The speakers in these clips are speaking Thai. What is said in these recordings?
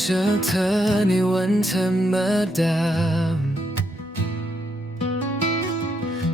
เจอเธอในวันธรรมดา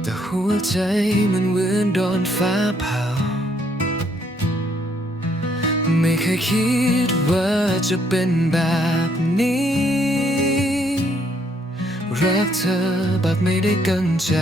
แต่หัวใจมันเหมือนโดนฟ้าเผา ไม่เคยคิดว่าจะเป็นแบบนี้ รักเธอแบบไม่ได้กังใจ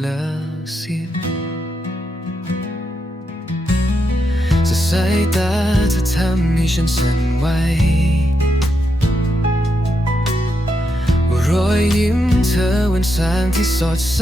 เลยสิจะสายตาจะทำให้ฉันสั่นไหว รอยยิ้มเธอวันสางที่สดใส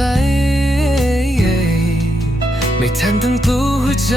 ไม่ทันตั้งตัวหัวใจ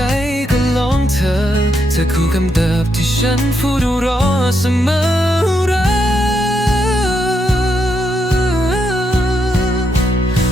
ก็หลงเธอ เธอคู่คำเดิบที่ฉันฟูดูรอเสมอรั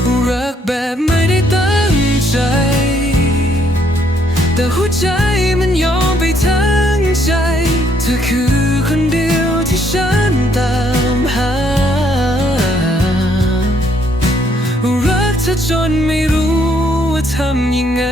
กรักแบบไม่ได้ตั้งใจ แต่หัวใจ จนไม่รู้ว่าทำยังไง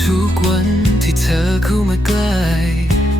ทุกวันที่เธอเข้ามาใกล้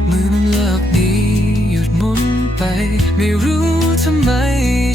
มือมันเลิกนี้หยุดหมุนไป ไม่รู้ทำไม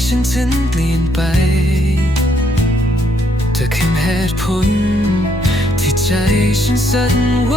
ฉันถึงเปลี่ยนไปเธอคือเหตุผลที่ใจฉันสั่นไหว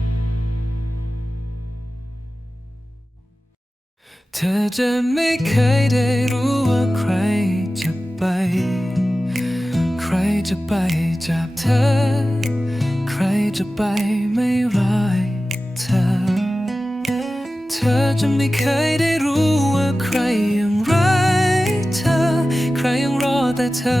เธอ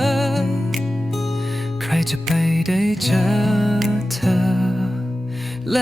ใครจะไปได้เจอเธอ แล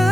ะ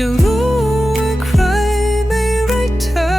จะรู้ว่าใครไม่รักเธอ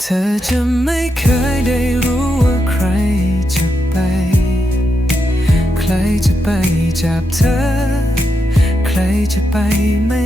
เธอจะไม่เคยได้รู้ว่าใครจะไป ใครจะไปจากเธอ ใครจะไปไม่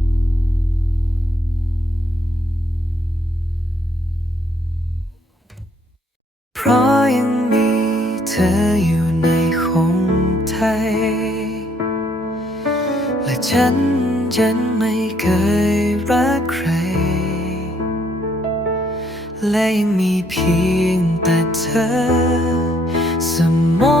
สมอ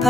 ไป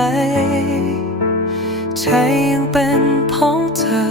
ใจยังเป็นของเธอ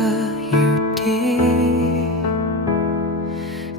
อยู่ดี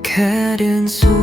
แค่เดินสู่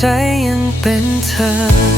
ใจยังเป็นเธอ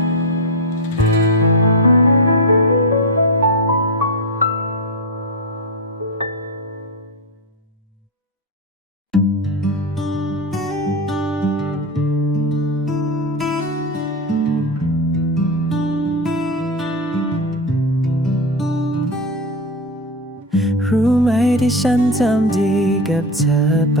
ที่ฉันทำดีกับเธอไป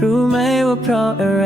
รู้ไหมว่าเพราะอะไร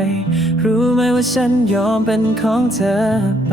รู้ไหมว่าฉันยอมเป็นของเธอไป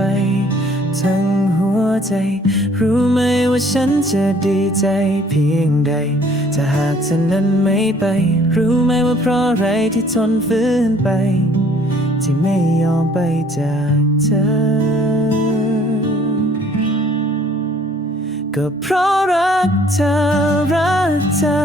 ทั้งหัวใจ รู้ไหมว่าฉันจะดีใจเพียงใด ถ้าหากเธอนั้นไม่ไป รู้ไหมว่าเพราะอะไรที่ทนฝืนไป ที่ไม่ยอมไปจากเธอ ก็เพราะรักเธอรักเธอ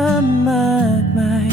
มากมาย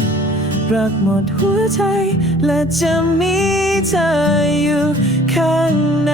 รักหมดหัวใจและจะมีเธออยู่ข้างใน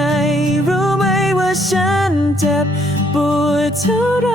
รู้ไหมว่าฉันเจ็บปวดเท่าไร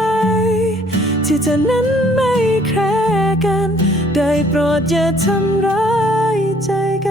ที่เธอนั้นไม่แคร์กัน ได้โปรดอย่าทำร้ายใจกัน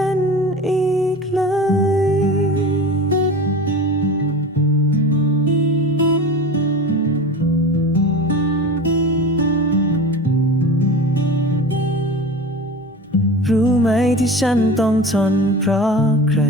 ที่ฉันต้องทนเพราะใคร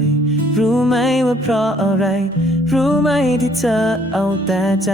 รู้ไหมว่าเพราะอะไร รู้ไหมที่เธอเอาแต่ใจ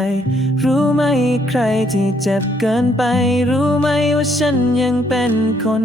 รู้ไหมใครที่เจ็บเกินไป รู้ไหมว่าฉันยังเป็นคน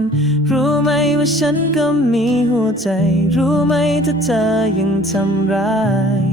รู้ไหมว่าฉันก็มีหัวใจ รู้ไหมถ้าเธอยังทำร้าย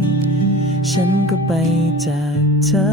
ฉันก็ไปจากเธอ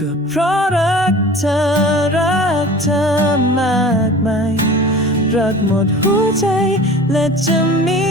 ก็เพราะรักเธอ เธอมากมายรักหมดหัวใจ และจะมี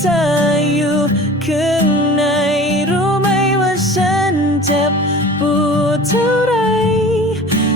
เธออยู่ข้างใน รู้ไหมว่าฉันเจ็บปวดเท่าไร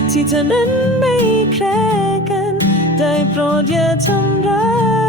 ที่เธอนั้นไม่แคร์กัน ได้โปรดอย่าทำร้าย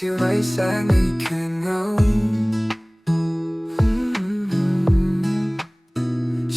ที่ไร้แสงในคืนเงา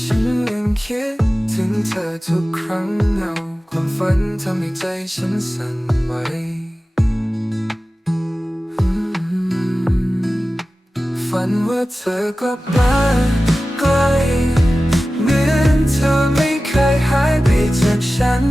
ฉันยังคิดถึงเธอทุกครั้งเงาความฝันทำให้ใจฉันสั่นไหวฝันว่าเธอกลับมาใกล้เหมือนเธอไม่เคยหายไปจากฉัน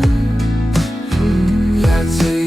อยากจะ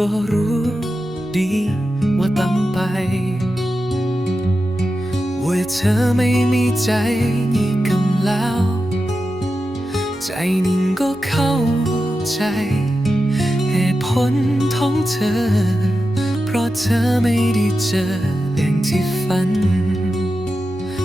ก็รู้ดีว่าต้องไป ว่าเธอไม่มีใจนี่กำแล้ว ใจหนิ่งก็เข้าใจเหตุผลท้องเธอ เพราะเธอไม่ได้เจออย่างที่ฝัน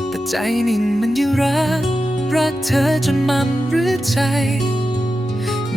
แต่ใจนิ่งมันยังรัก รักเธอจนมันหรือใจ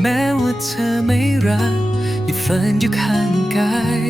แม้ว่าเธอไม่รัก มีเฟิร์นอยู่ข้างกาย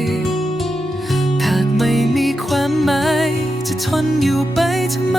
ถ้าไม่มีความหมาย จะทนอยู่ไปทำไม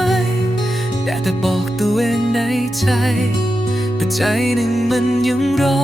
แต่แต่บอกตัวเองในใจ แต่ใจหนึ่งมันยังรอ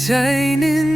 ใจหนึ่ง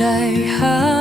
ใจหา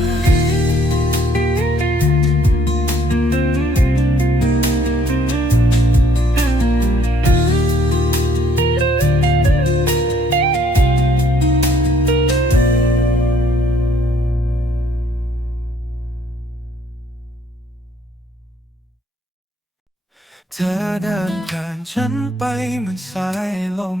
ไปเหมือนสายลม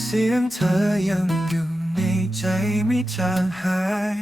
เสียงเธอยังอยู่ในใจไม่จางหาย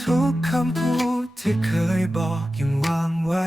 ทุกคำพูดที่เคยบอกยังวางไว้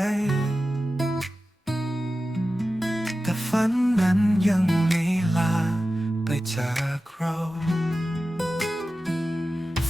แต่ฝันนั้นยังไม่ลาไปจากเรา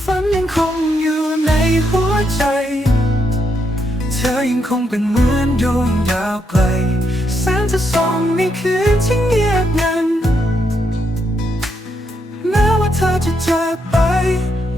ฝันยังคงอยู่ในหัวใจ อยังคงเป็นเหมือนดวงดาวไกลแสงจะส่องในคืนที่เงียบงันแม้ว่าเธอจะจากไป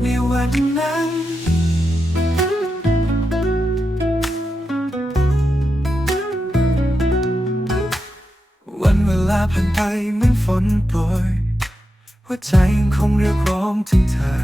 ในวันนั้นวันเวลาผ่านไปเหมือนฝนโปรยหัวใจยังคงเรียกร้องถึงเธอ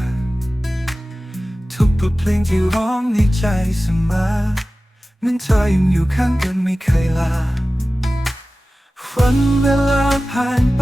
ทุกบทเพลงที่ร้องในใจเสมอ เหมันเธอยังอยู่ข้างกันไม่เคยลาวันเวลาผ่านไป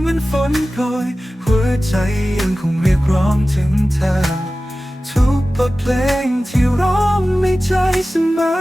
เหมือนฝนโปรยหัวใจยังคงเรียกร้องถึงเธอ ทุกบทเพลงที่ร้องในใจเสมอ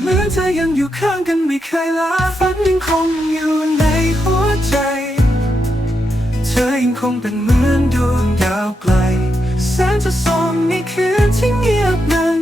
เหมือนเธอยังอยู่ข้างกันไม่เคยลาฝันยังคงอยู่ในหัวใจ เธอยังคงเป็นเหมือนดวงดาวไกล แสงจะส่องในคืนที่เงียบนั้น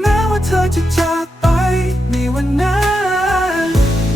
แม้ว่าเธอจะจากไปในวันนั้น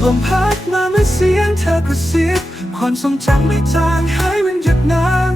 ลมพัดมาเมื่อเสียงเธอกระซิบความทรงจำไม่จางหายมันหยุดนาน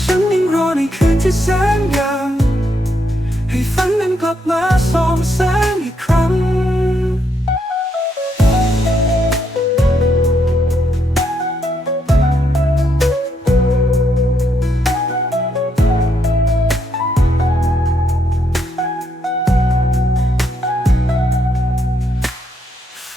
ฉันยังรอในคืนที่แสนงามให้ฝันนั้นกลับมาส่องแสงอีกครั้ง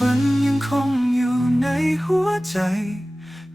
ฝันยังคงอยู่ในหัวใจ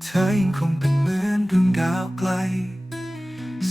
เธอยังคงเป็นเหมือนดวงดาวไกล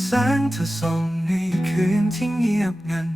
แสงเธอส่องในคืนที่เงียบงัน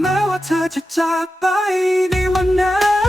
แม้ว่าเธอจะจากไปในวันนั้น